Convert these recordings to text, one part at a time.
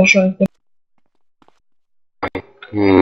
Бажаю здоров'я.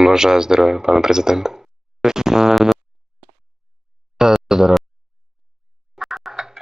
Бажаю здоров'я, пане президент.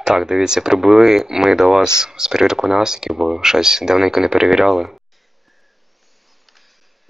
Так, дивіться, прибули ми до вас з перевіркою наслідків, бо щось давненько не перевіряли.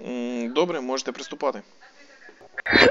М, Добре, можете приступати.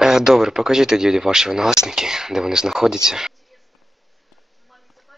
Е, добре, покажіть тоді ваші виногасники, де вони знаходяться.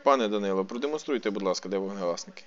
Пане Данило, продемонструйте, будь ласка, де вогнегасники.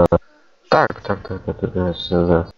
Так, так, так, так, так, так.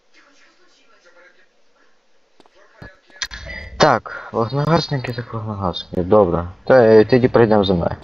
Так, вогнегасники, так вогнегасники, добре. Та е, тоді пройдемо за мною.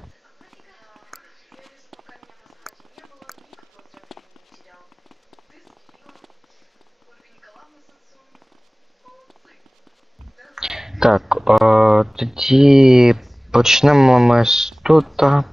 Так, е, тоді почнемо ми з тут.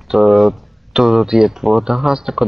То, тут є вогнегасник.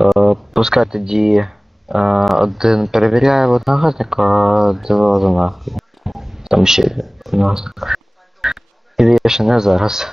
Е, пускай тоді е, один перевіряє вогнегасник, а два за нахуй. Там ще вогнегасник. І ще не зараз.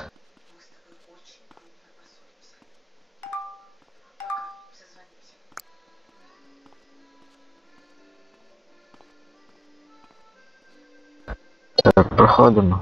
Так, проходимо.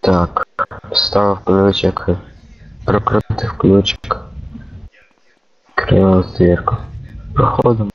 Так, вставив ключик. Прокрутив ключик. Крила зірку. Проходимо.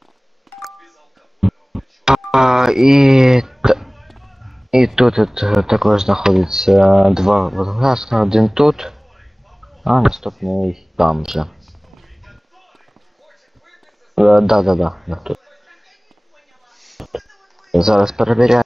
А, і, та- і тут от, е, також знаходиться два водогаска, один тут, а наступний там же. Е, Да, да, да, да, тут. Зараз перевіряти.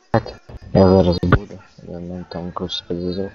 Я зараз буду. Я нам там ключ підвезу.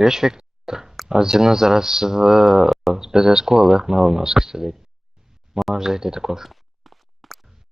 Віж Віктор? А зі мною зараз в в спецзв'язку Олег Милоновський сидить. Можеш зайти також.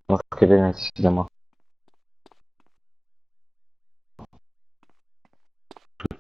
Ми в кабінеті сидимо.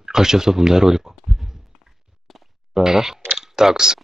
Краще вступом дай ролику. Зараз. Так. с-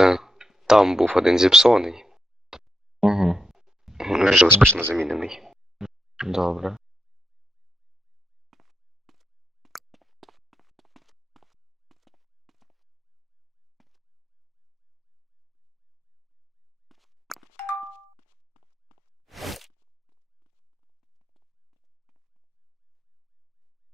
Е, Там був один зіпсований, Угу. вже успішно замінений. Добре.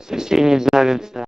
Сусідній залі це.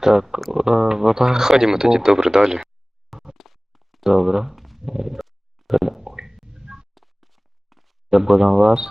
Так, е, вода. Ходімо тоді добре далі. Добре. Забудемо вас.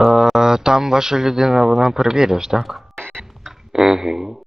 Е, там ваша людина, вона перевіриш, так? Угу.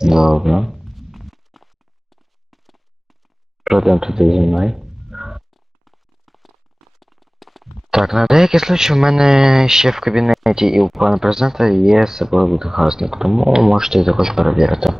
Добре. Пройдемо туди зі мною. Так, на деякий случай в мене ще в кабінеті і у пана президента є з собою водогасник, тому можете також перевірити.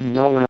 Добре.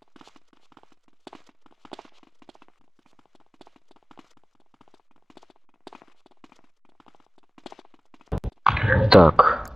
Так.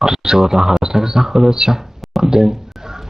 Тут водогасник знаходиться. Один.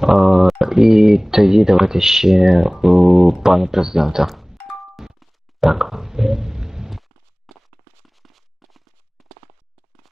А, і тоді давайте ще у пана президента. Так.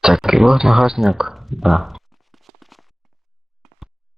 Так, і водогасник. Да.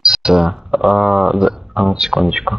Все. А, д- а на секундочку.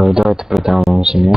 Е, Давайте пройдемо на землю.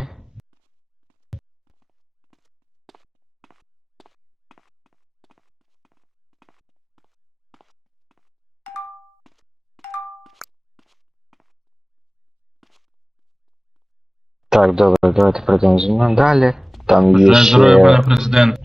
Так, добре, давайте мною далі. Там є ще... здоров'я, пане президент.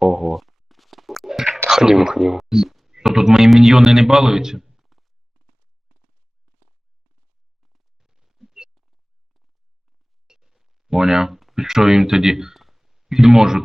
Ого. Ходімо, ходімо. Що тут мої міньйони не балуються? Поняв. Що їм тоді підможу?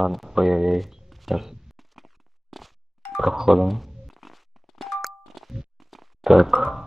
Ладно, ой-ой-ой. Сейчас. Проходимо. Так.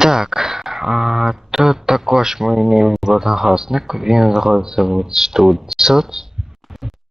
Так, а, тут також ми маємо водогасник, він знаходиться от тут ЦОЦ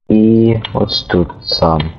і ось тут сам.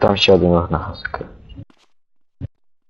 Там ще один вогнегасник.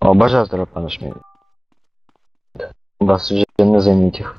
О, бажаю здоров'я, пане Шміль. Вас вже не замітив.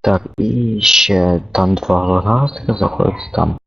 Так, і ще там два вогнегасника заходять там.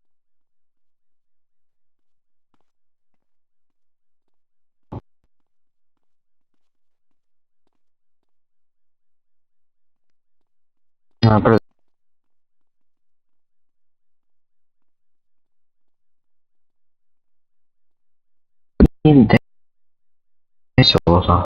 Десь вогна.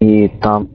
І там.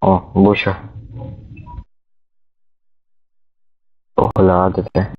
О, буча. Поглядати.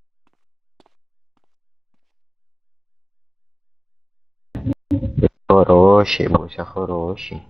Хороші, буча, хороші.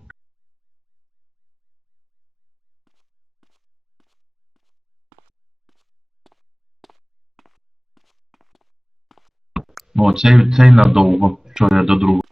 О, цей, цей надовго. Що я до другого.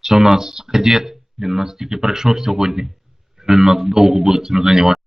Це у нас кадет. Він у нас тільки прийшов сьогодні. Він у нас довго буде цим займатися.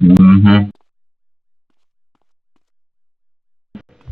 Угу.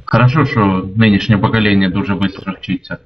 Хорошо, що нинішнє покоління дуже швидко вчиться.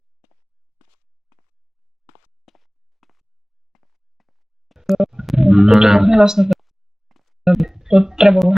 Ну, Тут да. вогнегасники. Тут треба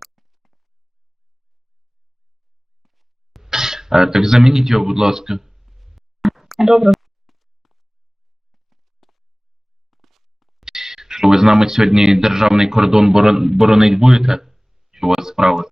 Е, Так замініть його, будь ласка. добре. Що ви з нами сьогодні державний кордон борон- боронить будете? Чи у вас справи?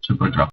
Це прекрасно.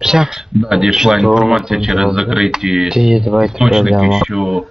Все, Да, дійшла інформація через закриті тоді давайте істочники, пройдемо. що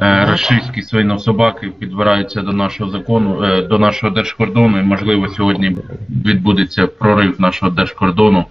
рашистські свинособаки підбираються до нашого закону, е, до нашого держкордону, і можливо сьогодні відбудеться прорив нашого держкордону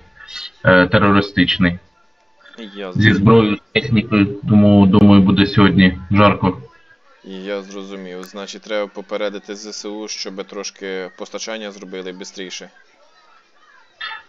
е, терористичний. Я, Зі зброєю, технікою, тому думаю, буде сьогодні жарко. я зрозумів. Значить, треба попередити ЗСУ, щоб трошки постачання зробили швидше.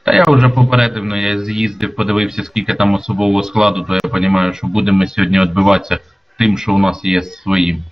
Та я вже попередив, ну, я з'їздив, подивився, скільки там особового складу, то я розумію, що будемо сьогодні відбиватися тим, що у нас є своїм.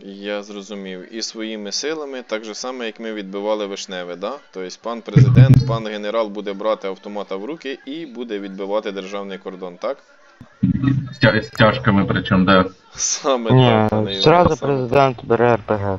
Я зрозумів. І своїми силами, так же само, як ми відбивали вишневе, да? Тобто пан президент, пан генерал буде брати автомата в руки і буде відбивати державний кордон, так? З, тя- з тяжками, причому, да. Саме Ні, так, пане Іване, зразу саме президент бере РПГ.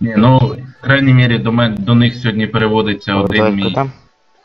Ні, ну, в крайній мірі, до, мен, до них сьогодні переводиться один мій там.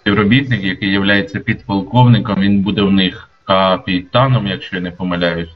співробітник, який є підполковником, він буде в них капітаном, якщо я не помиляюсь.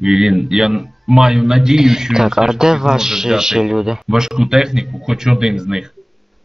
І він, я маю надію, що він Так, все а ж де таки зможе ваші взяти ще люди? важку техніку, хоч один з них,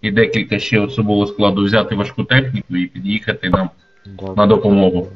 і декілька ще особового складу взяти важку техніку і під'їхати нам Добре. на допомогу.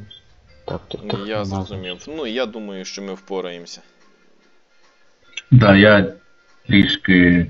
Так, тут так. Я зрозумів. Ну, я думаю, що ми впораємося. Да, я трішки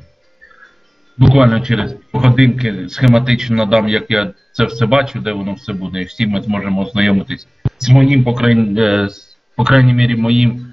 буквально через годинки схематично надам, як я це все бачу, де воно все буде, і всі ми зможемо ознайомитись з моїм, по крайній, е, по крайній мірі, моїм,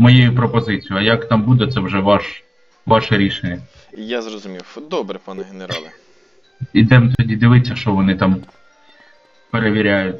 моєю пропозицією. А як там буде, це вже ваш, ваше рішення. Я зрозумів. Добре, пане генерале. Ідемо тоді дивитися, що вони там перевіряють.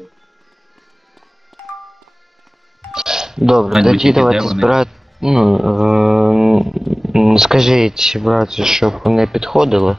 Добре, Мабуть, тоді іде давайте вони. збирати. Ну, е, м, скажіть, братці, щоб вони підходили.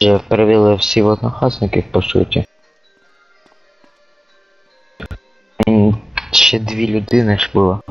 Вже перевели всі водногасники, по суті. М, Ще дві людини ж було.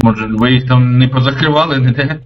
Може, ви їх там не позакривали ніде?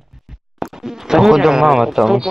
Походу, мама там.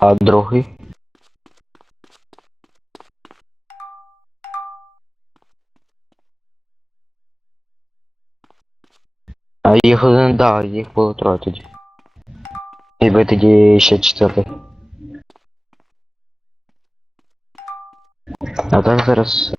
А другий? А їх один, да, їх було троє тоді. І ви тоді ще четвертий. А так зараз.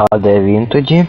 А де він тоді?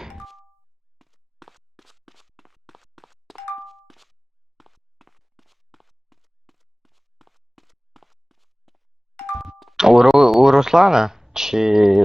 У, Ру- у Руслана? Чи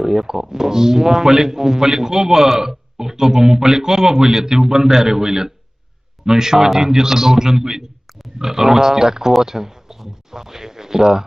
у якого? У, Полі... у Полякова, у топом у Полякова вылет и у Бандеры вылет. Но еще А. один где-то должен быть. Э, Родственник. Так вот він. Да.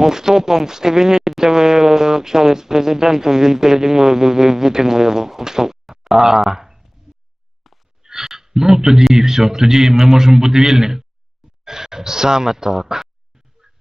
Офтопом в кабінеті ви общались з президентом, він переді мною ви- ви- викинув його. А, Ну, тоді все. Тоді ми можемо бути вільні. саме так.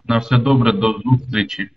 На все добре, до зустрічі.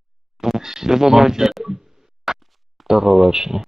До побачення. До побачення.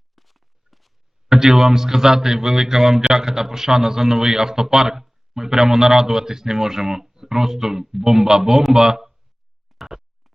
Хотів вам сказати велика вам дяка та пошана за новий автопарк. Ми прямо нарадуватись не можемо. Просто бомба-бомба.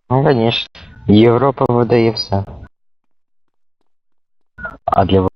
Ну, конечно. Європа видає все. А для